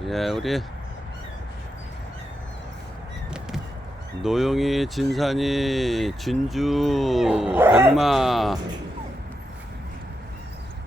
예, 우리 노영이, 진산이, 진주, 백마,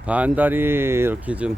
반다리 이렇게 좀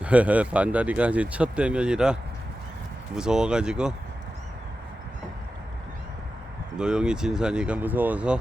반다리가 지금 첫 대면이라 무서워가지고 노영이, 진산이가 무서워서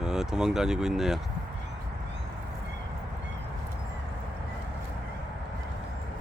어, 도망 다니고 있네요.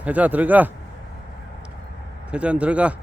태자 들어가. 태자는 들어가.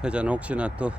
태자는 혹시나 또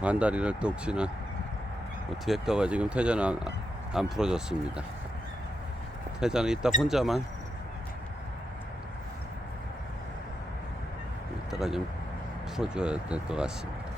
반다리를 또 혹시나 할까봐 지금 태자는 안, 안 풀어졌습니다. 태자는 이따 혼자만 이따가 좀 풀어줘야 될 것 같습니다.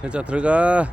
태자 들어가.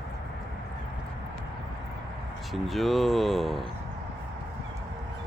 진주.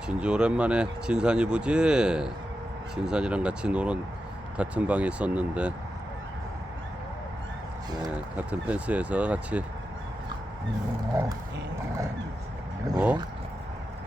진주 오랜만에 진산이 보지. 진산이랑 같이 노는 같은 방에 있었는데. 네, 같은 펜스에서 같이. 어?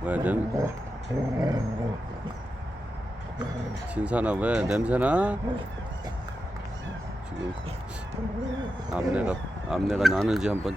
왜 냄? 진산아 왜 냄새나? 지금 암내가 암내가 나는지 한번.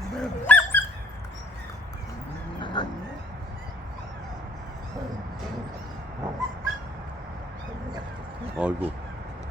어이구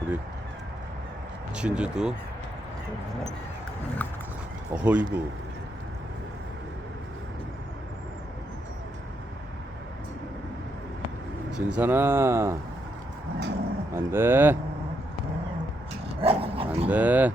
우리 진주도. 어이구. 진산아. 안돼 안 돼.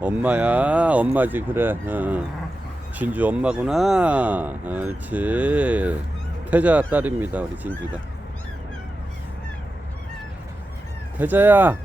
엄마야 엄마지 그래. 어. 진주 엄마구나. 어, 옳지. 태자 딸입니다 우리 진주가. 태자야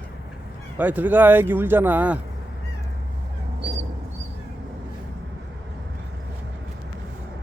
빨리 들어가. 애기 울잖아.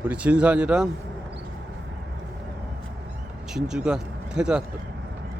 우리 진산이랑 진주가 태자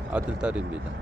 아들 딸입니다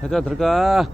태자 들어가.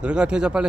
들어가 태자 빨리.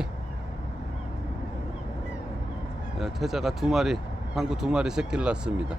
야, 태자가 두 마리 방구 두 마리 새끼를 낳습니다.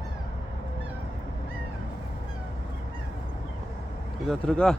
태자 들어가.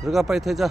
들어가 빨리 태자.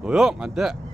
노영 안돼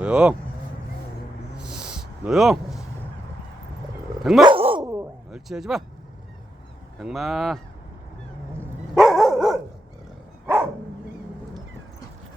노영 노영 백마. 옳지 하지마. 백마.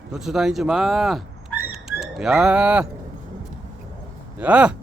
쫓아다니지 마. 야, 야,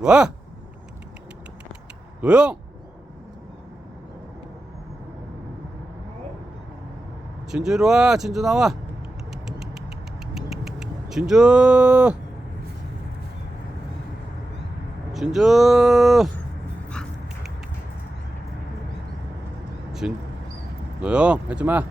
와, 노영, 진주 이리 와, 진주 나와. 진주! 진주! 진 노영 하지마.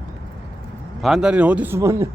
반다리는 어디 숨었냐?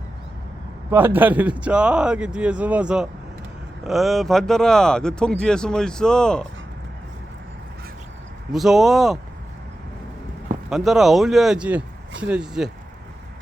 반다리는 저기 뒤에 숨어서. 어, 반달아 그 통 뒤에 숨어 있어. 무서워? 반달아 어울려야지. 친해지지.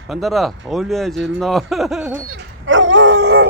반달아 어울려야지. 일로 나와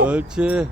옳지.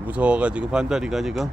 무서워가지고 반다리가 지금.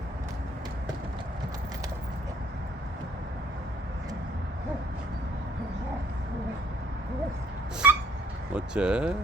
어째?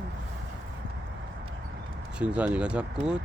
진산이가 자꾸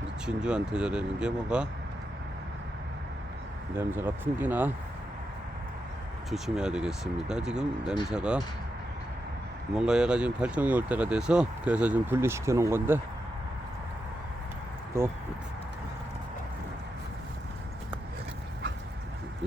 우리 진주한테 저러는 게 뭐가 냄새가 풍기나? 조심해야 되겠습니다. 지금 냄새가 뭔가 얘가 지금 발정이 올 때가 돼서 그래서 지금 분리시켜 놓은 건데 또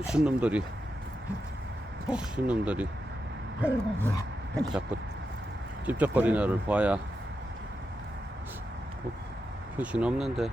순놈들이 순놈들이 자꾸 찝쩍거리나를 봐야 뭐 표시는 없는데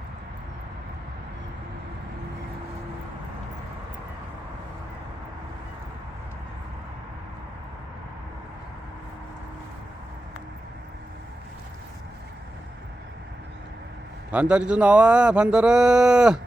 반다리도 나와 반달아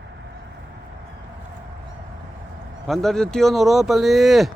반다리도 뛰어놀어 빨리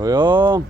노영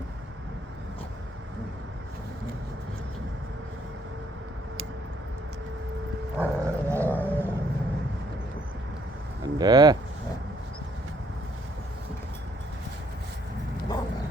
안돼.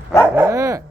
안 돼.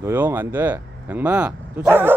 노영 안돼. 백마 쫓아다니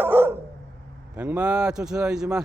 백마 쫓아다니지 마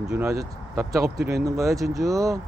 진주는 아주 납작 엎드려 있는 거야 진주?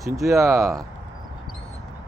진주야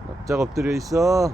납작 엎드려 있어?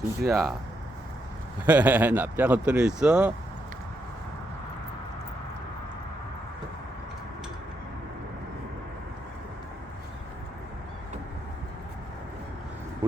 진주야 납작 엎드려 있어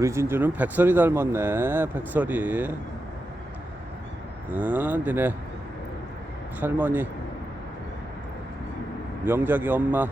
우리 진주는 백설이 닮았네 백설이. 어, 니네 할머니 명작이 엄마.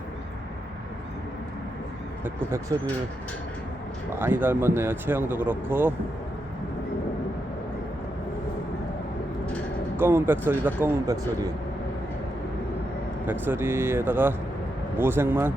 백구 백설이를 많이 닮았네요. 체형도 그렇고. 검은 백설이다 검은 백설이. 백설이에다가 모색만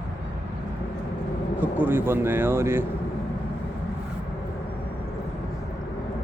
흑구를 입었네요 우리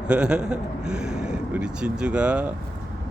우리 진주가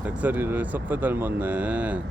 백설이를 쏙 빼닮았네.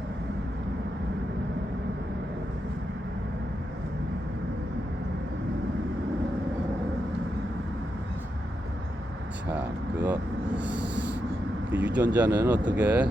자, 그거 그 유전자는 어떻게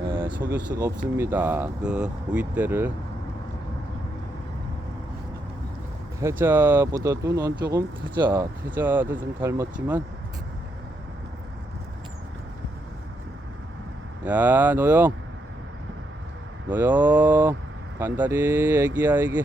에, 속일 수가 없습니다. 그 윗대를 태자보다도 넌 조금 태자, 태자도 좀 닮았지만. 야 노영 노영 반다리 애기야 애기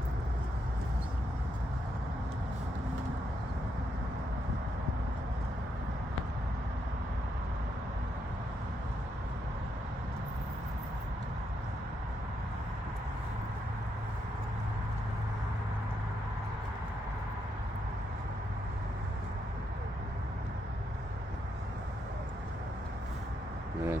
네.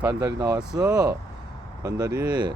반다리 나왔어. 반다리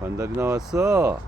반다리 나왔어.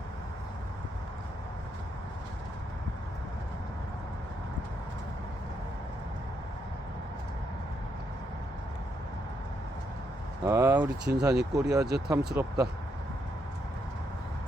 아 우리 진산이 꼴이 아주 탐스럽다.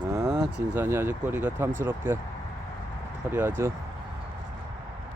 아 진산이 아주 꼬리가 탐스럽게 털이 아주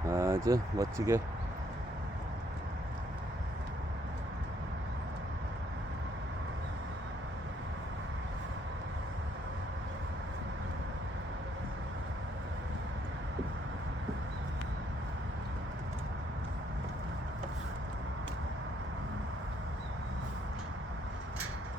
아주 멋지게.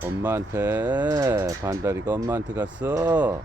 엄마한테 반다리가 엄마한테 갔어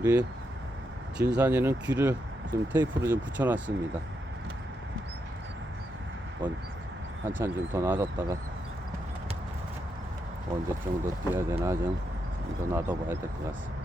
우리 진산이는 귀를 좀 테이프로 좀 붙여놨습니다. 원, 한참 좀 더 놔뒀다가 언제 정도 뛰어야 되나 좀 더 놔둬봐야 될 것 같습니다.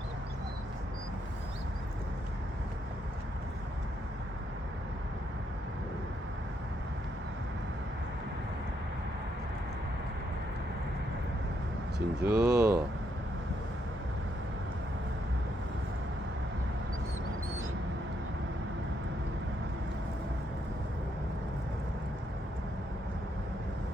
진주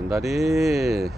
반다리.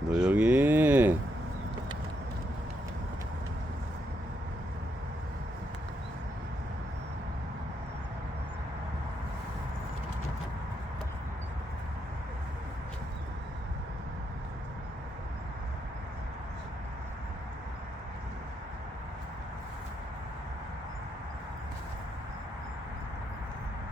노영이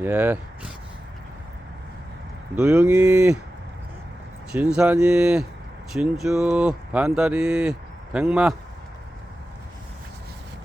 예. 노영이 진산이 진주 반다리 백마.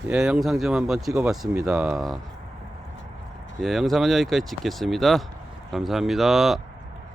예 영상 좀 한번 찍어봤습니다. 예 영상은 여기까지 찍겠습니다. 감사합니다